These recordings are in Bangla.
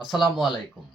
আসসালামু আলাইকুম।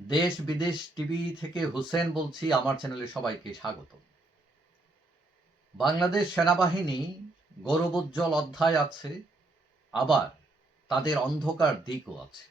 দেশ বিদেশ টিভি থেকে হুসেন বলছি, আমার চ্যানেলে সবাইকে স্বাগত বাংলাদেশ সেনাবাহিনী গৌরবোজ্জ্বল অধ্যায় আছে, আবার তাদের অন্ধকার দিকও আছে।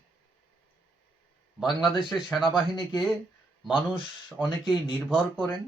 বাংলাদেশের সেনাবাহিনীকে মানুষ অনেকেই নির্ভর করেন,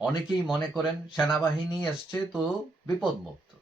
অনেকেই মনে করেন সেনাবাহিনী এসছে তো বিপদমুক্ত,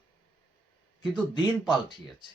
কিন্তু দিন পাল্টিয়েছে।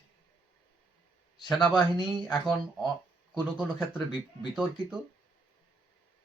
সেনাবাহিনী এখন কোনো কোনো ক্ষেত্রে বিতর্কিত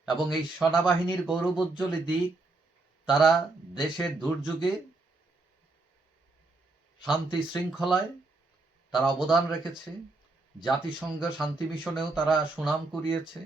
এবং এই সেনাবাহিনীর গৌরবোজ্জ্বল দিক, তারা দেশের দুর্যোগে শান্তি শৃঙ্খলায় তারা অবদান রেখেছে, জাতিসংঘ শান্তি মিশনেও তারা সুনাম কুড়িয়েছে।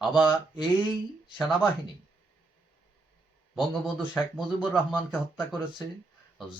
আবার এই সেনাবাহিনী, বঙ্গবন্ধু শেখ মুজিবুর রহমানকে হত্যা করেছে,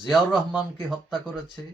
জিয়াউর রহমানকে হত্যা করেছে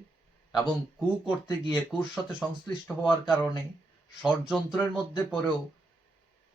এবং কু করতে গিয়ে কুর সাথে সংশ্লিষ্ট হওয়ার কারণে ষড়যন্ত্রের মধ্যে পড়েও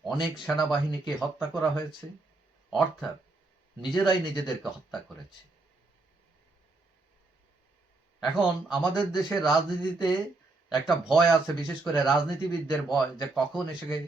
অনেক সেনাবাহিনীকে হত্যা করা হয়েছে। অর্থাৎ নিজেরাই নিজেদেরকে হত্যা করেছে। এখন আমাদের দেশের রাজনীতিতে একটা ভয় আছে, বিশেষ করে রাজনীতিবিদদের ভয় যে কখন এসে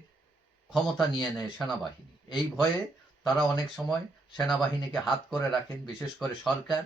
ক্ষমতা নিয়ে নেয় সেনাবাহিনী। এই ভয়ে তারা অনেক সময় সেনাবাহিনীকে হাত করে রাখেন, বিশেষ করে সরকার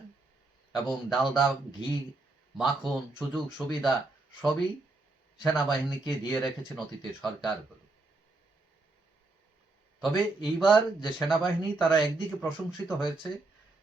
এবং ডালডা, ঘি মাখন, সুযোগ, সুবিধা সবই সেনাবাহিনীকে দিয়ে রেখেছেন অতীতের সরকারগুলো। তবে এইবার যে সেনাবাহিনী তারা একদিকে প্রশংসিত হয়েছে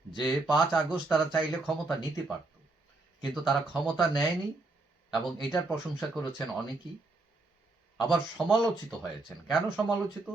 যে পাঁচ আগস্ট তারা চাইলে ক্ষমতা নিতে পারত, কিন্তু তারা ক্ষমতা নেয়নি এবং এটার প্রশংসা করেছেন অনেকেই। আবার সমালোচিত হয়েছেন। কেন সমালোচিত?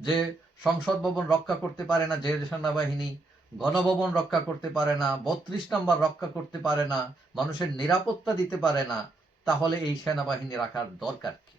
যে সংসদ ভবন রক্ষা করতে পারে না যে সেনাবাহিনী গণভবন রক্ষা করতে পারে না বত্রিশ নাম্বার রক্ষা করতে পারে না মানুষের নিরাপত্তা দিতে পারে না তাহলে এই সেনাবাহিনী রাখার দরকার কি?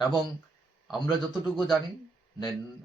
এবং আমরা যতটুকু জানি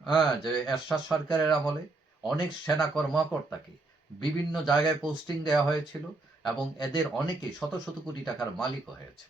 হ্যাঁ, যে এরশাদ সরকারের আমলে অনেক সেনা কর্মকর্তাকে বিভিন্ন জায়গায় পোস্টিং দেওয়া হয়েছিল এবং এদের অনেকে শত শত কোটি টাকার মালিক হয়েছে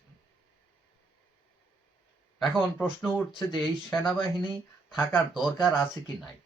এখন প্রশ্ন উঠছে যে এই সেনাবাহিনী থাকার দরকার আছে কি নাই?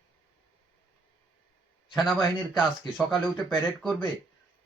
সেনাবাহিনীর কাজ কি? সকালে উঠে প্যারেড করবে,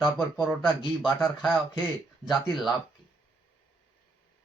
তারপর পরোটা, ঘি, বাটার খাওয়া, খেয়ে জাতির লাভ কি?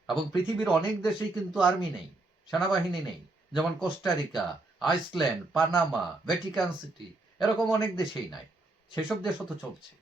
এবং পৃথিবীর অনেক দেশেই কিন্তু আর্মি নেই, সেনাবাহিনী নেই, যেমন Costa Rica Iceland, Panama, Vatican city, এরকম অনেক দেশেই নাই। সেসব দেশও তো চলছে।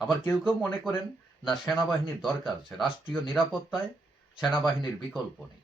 আবার কেউ কেউ মনে করেন, না সেনাবাহিনীর দরকার আছে। রাষ্ট্রীয় নিরাপত্তায় সেনাবাহিনীর বিকল্প নেই।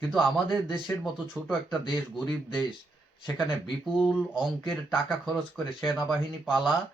কিন্তু আমাদের দেশের মতো ছোট একটা দেশ, গরিব দেশ, সেখানে বিপুল অঙ্কের টাকা খরচ করে সেনাবাহিনী পালা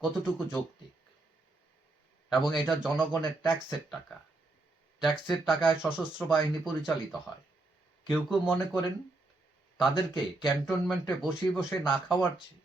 কতটুকু যৌক্তিক? এবং এটা জনগণের ট্যাক্সের টাকা। ট্যাক্সের টাকায় সশস্ত্র বাহিনী পরিচালিত হয়। কেউ কেউ মনে করেন, তাদেরকে ক্যান্টনমেন্টে বসে বসে না খাওয়ার চেয়ে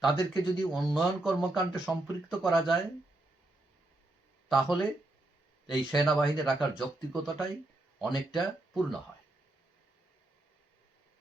তাদেরকে যদি উন্নয়ন কর্মকাণ্ডে সম্পৃক্ত করা যায়, তাহলে এই সেনাবাহিনী রাখার যৌক্তিকতাটাই অনেকটা পূর্ণ হয়।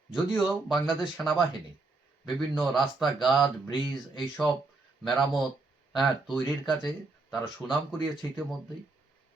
যদিও বাংলাদেশ সেনাবাহিনী বিভিন্ন রাস্তাঘাট ব্রিজ এইসব মেরামত হ্যাঁ, তৈরির কাজে তারা সুনাম করিয়েছে ইতিমধ্যেই।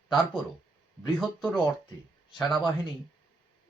তারপরও বৃহত্তর অর্থে সেনাবাহিনী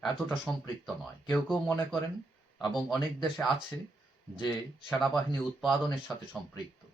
এতটা সম্পৃক্ত নয়। কেউ কেউ মনে করেন এবং অনেক দেশে আছে যে সেনাবাহিনী উৎপাদনের সাথে সম্পৃক্ত।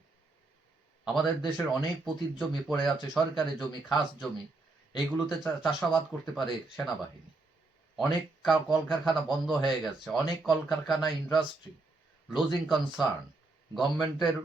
আমাদের দেশের অনেক পতির জমি পড়ে আছে সরকারি জমি, খাস জমি। এগুলোতে চাষাবাদ করতে পারে সেনাবাহিনী। অনেক কলকারখানা বন্ধ হয়ে গেছে, অনেক কলকারখানা ইন্ডাস্ট্রি লুজিং কনসার্ন গভর্নমেন্টের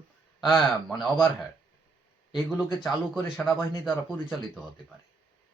মানে ওভারহেড এগুলোকে চালু করে সেনাবাহিনী দ্বারা পরিচালিত হতে পারে।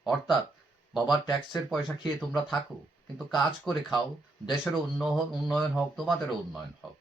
অর্থাৎ বাবার ট্যাক্সের পয়সা খেয়ে তোমরা থাকো, কিন্তু কাজ করে খাও, দেশেরও উন্ন- উন্নয়ন হোক, তোমাদেরও উন্নয়ন হোক।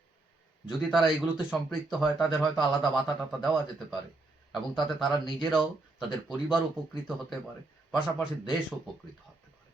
যদি তারা এগুলোতে সম্পৃক্ত হয়, তাদের হয়তো আলাদা ভাতা টাতা দেওয়া যেতে পারে। এবং তাতে তারা নিজেরাও তাদের পরিবার উপকৃত হতে পারে, পাশাপাশি দেশ উপকৃত হতে পারে।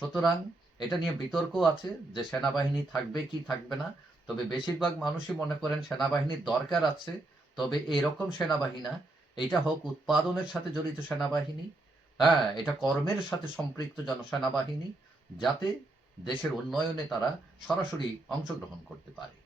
সুতরাং এটা নিয়ে বিতর্ক আছে যে সেনাবাহিনী থাকবে কি থাকবে না। তবে বেশিরভাগ মানুষই মনে করেন সেনাবাহিনীর দরকার আছে। তবে এরকম সেনাবাহিনী এটা হোক উৎপাদনের সাথে জড়িত সেনাবাহিনী হ্যাঁ এটা কর্মের সাথে সম্পৃক্ত জন সেনাবাহিনী, যাতে দেশের উন্নয়নে তারা সরাসরি অংশগ্রহণ করতে পারে।